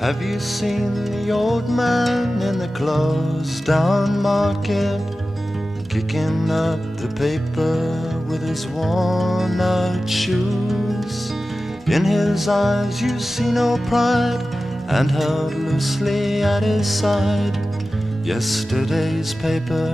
Have you seen the old man in the closed down market? Kicking up the paper with his worn out shoes. In his eyes you see no pride, and held loosely at his side. Yesterday's paper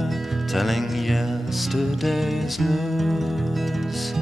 telling yesterday's news.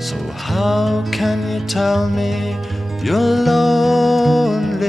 So how can you tell me you're lonely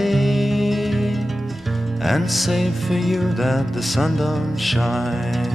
and say for you that the sun don't shine?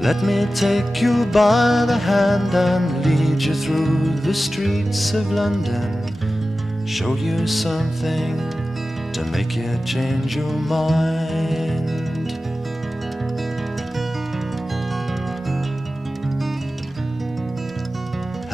Let me take you by the hand and lead you through the streets of London. Show you something to make you change your mind.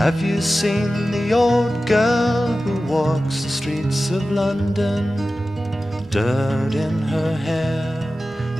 Have you seen the old girl who walks the streets of London? Dirt in her hair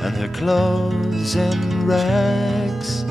and her clothes in rags.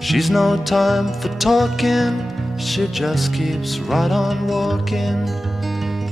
She's no time for talking, she just keeps right on walking,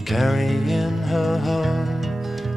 carrying her home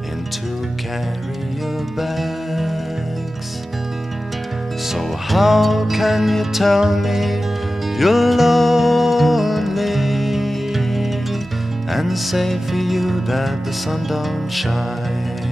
in two carrier bags. So, how can you tell me you're lonely and say for you that the sun don't shine?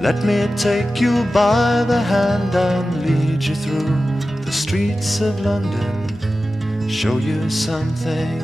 Let me take you by the hand and lead you through the streets of London. Show you something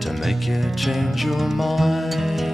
to make you change your mind.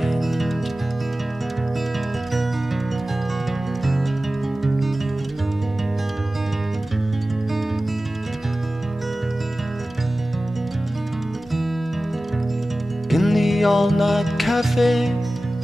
All night cafe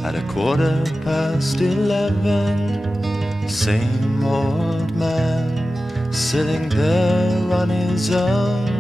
at a quarter past eleven. Same old man sitting there on his own,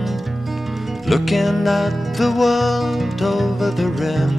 looking at the world over the rim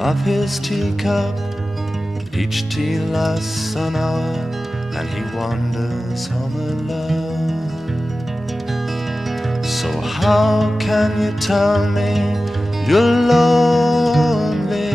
of his teacup. Each tea lasts an hour, and he wanders home alone. So, how can you tell me you're lonely?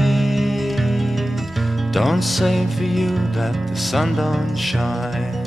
Don't say for you that the sun don't shine.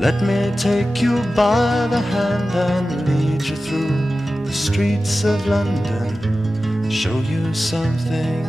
Let me take you by the hand and lead you through the streets of London. Show you something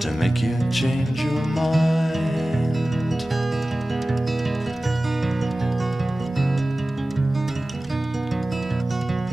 to make you change your mind.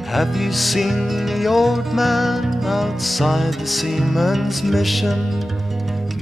Have you seen the old man outside the seaman's mission?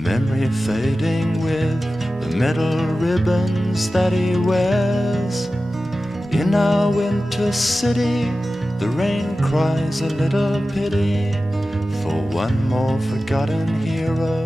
Memory fading with the medal ribbons that he wears. In our winter city, the rain cries a little pity for one more forgotten hero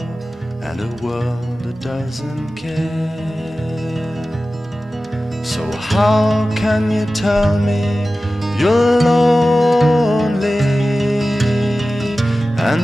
and a world that doesn't care. So, how can you tell me you're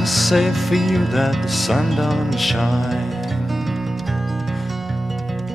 say for you that the sun don't shine?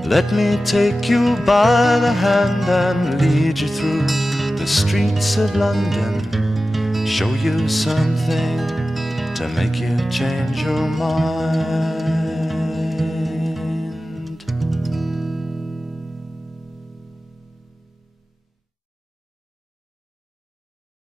Let me take you by the hand and lead you through the streets of London. Show you something to make you change your mind.